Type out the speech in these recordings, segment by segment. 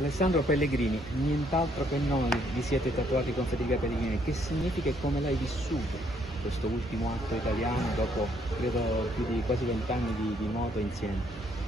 Alessandro Pellegrini, nient'altro che noi vi siete tatuati con Federica Pellegrini, che significa e come l'hai vissuto questo ultimo atto italiano dopo credo più di quasi vent'anni di, di moto insieme?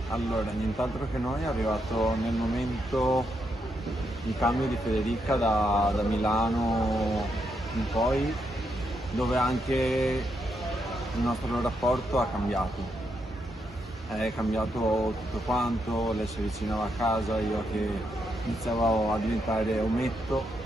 Allora, nient'altro che noi è arrivato nel momento il cambio di Federica da, da Milano in poi, dove anche il nostro rapporto ha cambiato è cambiato tutto quanto, lei si avvicinava a casa, io che iniziavo a diventare ometto.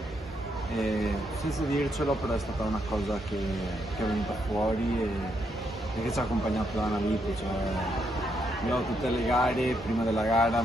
E senza dircelo però è stata una cosa che, che è venuta fuori e, e, che ci ha accompagnato da una vita, cioè, io tutte le gare, prima della gara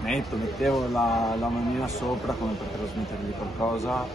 metto, mettevo la, la manina sopra come per trasmettergli qualcosa,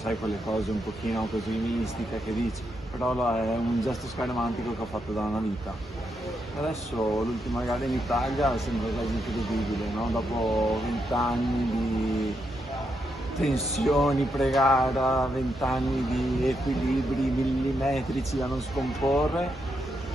sai quelle cose un pochino così mistiche che dici, però è un gesto scaramantico che ho fatto da una vita. Adesso l'ultima gara in Italia sembra quasi incredibile, no? dopo vent'anni di tensioni pre-gara, vent'anni di equilibri millimetrici da non scomporre,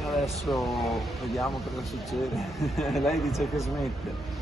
adesso vediamo cosa succede. Lei dice che smette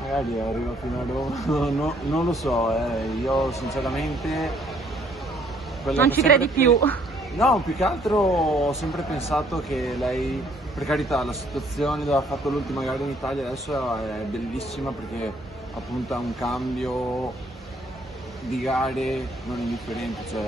magari arriva fino a Roma, no, non lo so, eh. io sinceramente... Non ci credi più? No, più che altro ho sempre pensato che lei, per carità, la situazione dove ha fatto l'ultima gara in Italia adesso è bellissima perché appunto ha un cambio di gare non indifferente, cioè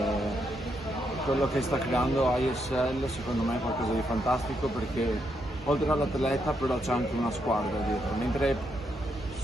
quello che sta creando ISL secondo me è qualcosa di fantastico perché oltre all'atleta però c'è anche una squadra dietro, mentre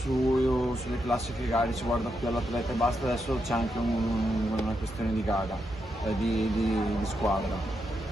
su, sulle classiche gare si guarda più all'atleta e basta, adesso c'è anche un, una questione di gara, eh, di, di, di, squadra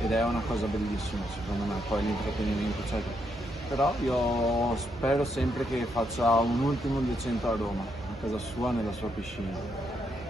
ed è una cosa bellissima secondo me, poi l'intrattenimento eccetera. Però io spero sempre che faccia un ultimo 200 a Roma, a casa sua, nella sua piscina.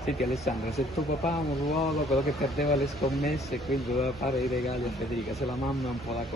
Senti Alessandra, se tuo papà ha un ruolo, quello che perdeva le scommesse e quindi doveva fare i regali a Federica, se la mamma è un po' la,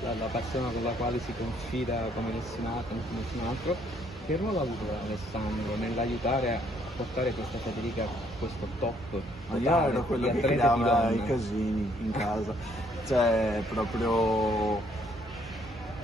la, la persona con la quale si confida come nessun altro, nessun altro che ruolo ha avuto Alessandro nell'aiutare a portare questa Federica a questo top? Ma io ero quello che creava i casini in casa, cioè proprio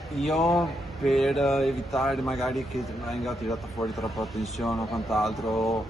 io per evitare magari che venga tirata fuori troppa tensione o quant'altro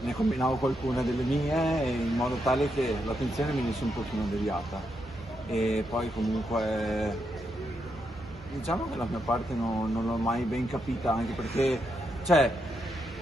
ne combinavo qualcuna delle mie in modo tale che l'attenzione venisse un pochino deviata. E poi comunque diciamo che la mia parte no, non l'ho mai ben capita, anche perché, cioè,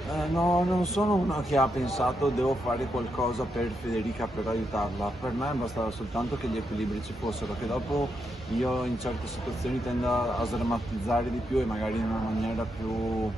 eh, no, non sono uno che ha pensato devo fare qualcosa per Federica per aiutarla, per me bastava soltanto che gli equilibri ci fossero, che dopo io in certe situazioni tendo a sdrammatizzare di più e magari in una maniera più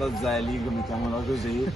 da Zelig, mettiamola così,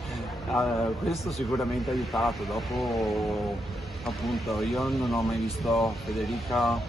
eh, questo sicuramente ha aiutato, dopo appunto io non ho mai visto Federica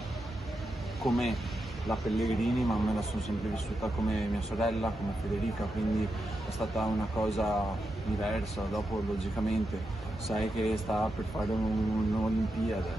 come la Pellegrini, ma me la sono sempre vissuta come mia sorella, come Federica, quindi è stata una cosa diversa. Dopo, logicamente, sai che sta per fare un'Olimpiade,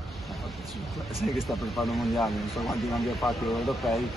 sai che sta per fare un mondiale, non so quanti ne abbia fatti europei,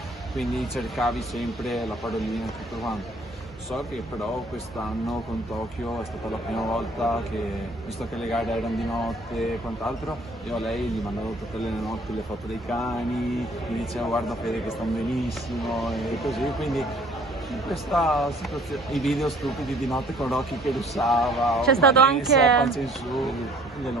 quindi cercavi sempre la parolina e tutto quanto So che però quest'anno con Tokyo è stata la prima volta che, visto che le gare erano di notte e quant'altro, io a lei gli mandavo tutte le notti le foto dei cani, mi diceva guarda Fede che stanno benissimo e così, quindi in questa situazione. I video stupidi di notte con Rocky che russava c'è stato anche pancia in su glielo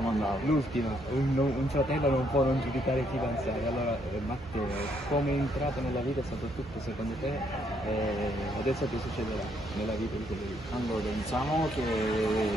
mandavo l'ultima un, un, fratello non può non giudicare i fidanzati allora eh, Matteo come è entrato nella vita è stato tutto secondo te e adesso che succederà nella vita di Federico allora diciamo che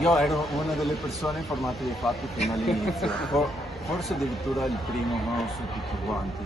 io ero una delle persone informate dei fatti fino all'inizio. Forse addirittura il primo non su tutti quanti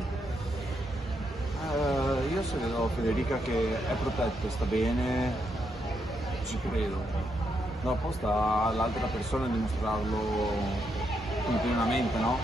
Uh, io se vedo Federica che è protetta, sta bene, ci credo. Dopo sta all'altra persona a dimostrarlo continuamente, no?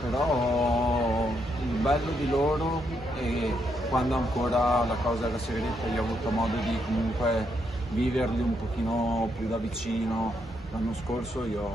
Però il bello di loro è quando ancora la cosa era segreta, io ho avuto modo di comunque viverli un pochino più da vicino. L'anno scorso io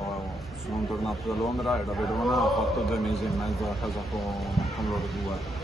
sono tornato da Londra, ero a Verona, ho fatto due mesi e mezzo a casa con, con loro due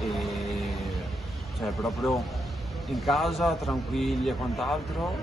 e cioè proprio in casa tranquilli e quant'altro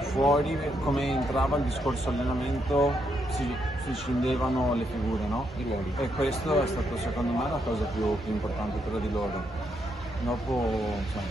fuori come entrava il discorso allenamento si, si scendevano le figure no? e questo è stato secondo me la cosa più, più importante quella di loro dopo cioè,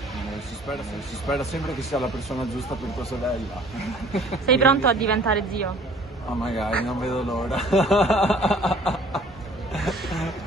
si, spera, si, spera, sempre che sia la persona giusta per tua sorella. Sei pronto a diventare zio? Ah, magari, non vedo l'ora.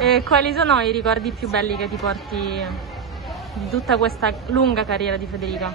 e quali sono i ricordi più belli che ti porti di tutta questa lunga carriera di Federica?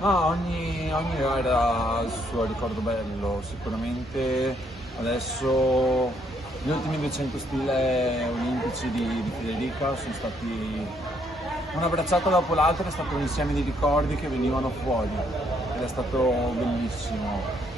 No, ogni, ogni gara ha il suo ricordo bello, sicuramente adesso gli ultimi 200 stile olimpici di, di Federica sono stati una bracciata dopo l'altra, è stato un insieme di ricordi che venivano fuori ed è stato bellissimo.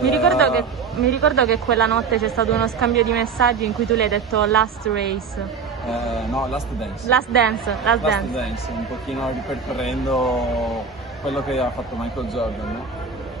Mi ricordo, che, mi ricordo che quella notte c'è stato uno scambio di messaggi in cui tu le hai detto last race. Uh, no, last dance. Last dance, last, last dance. dance. un pochino ripercorrendo quello che ha fatto Michael Jordan. No?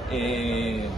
E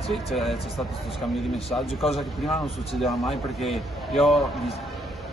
sì, c'è, c'è, stato questo scambio di messaggi, cosa che prima non succedeva mai perché io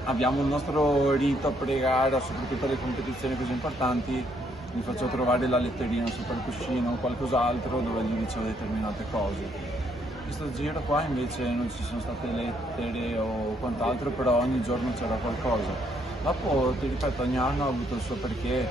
abbiamo il nostro rito a pregare, soprattutto alle competizioni così importanti, gli faccio trovare la letterina sopra il cuscino o qualcos'altro dove gli dicevo determinate cose. Questo giro qua invece non ci sono state lettere o quant'altro, però ogni giorno c'era qualcosa. Dopo, ti ripeto, ogni anno ha avuto il suo perché.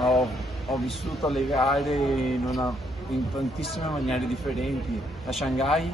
Ho ho vissuto le gare in, una, in tantissime maniere differenti. A Shanghai,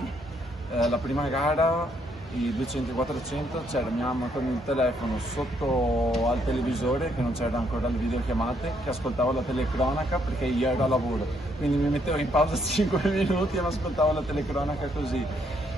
eh, la prima gara, i 200-400, c'era mia mamma con il telefono sotto al televisore, che non c'era ancora le videochiamate, che ascoltavo la telecronaca perché io ero a lavoro. Quindi mi mettevo in pausa 5 minuti e ascoltavo la telecronaca così.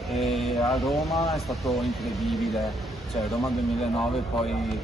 E a Roma è stato incredibile, cioè Roma 2009 poi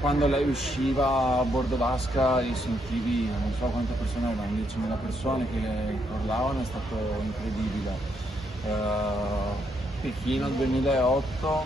quando lei usciva a bordo vasca e sentivi, non so quante persone erano, 10.000 persone che parlavano, è stato incredibile. Uh, Pechino 2008,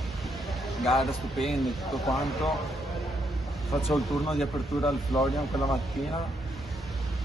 gara stupende, tutto quanto. Faccio il turno di apertura al Florian quella mattina,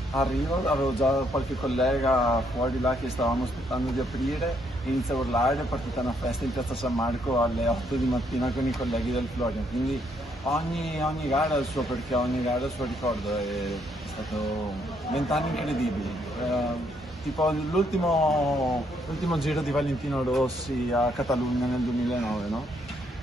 arrivo, avevo già qualche collega fuori là che stavamo aspettando di aprire, inizia a urlare, è partita una festa in piazza San Marco alle 8 di mattina con i colleghi del Florian, quindi ogni, ogni gara ha il suo perché, ogni gara ha il suo ricordo, è stato vent'anni incredibili. Eh, tipo l'ultimo, l'ultimo giro di Valentino Rossi a Catalogna nel 2009, no?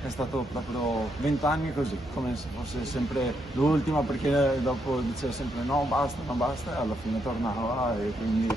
È stato proprio vent'anni così, come se fosse sempre l'ultima perché dopo diceva sempre no basta, no basta e alla fine tornava e quindi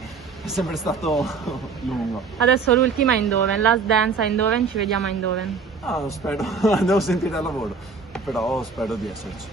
è sempre stato lungo. Adesso l'ultima è Eindhoven, Last Dance a Eindhoven, ci vediamo a Eindhoven. Ah, spero, devo sentire al lavoro però spero di esserci.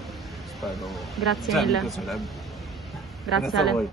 Spero. Grazie cioè, mille. Mi. Grazie, Grazie a voi.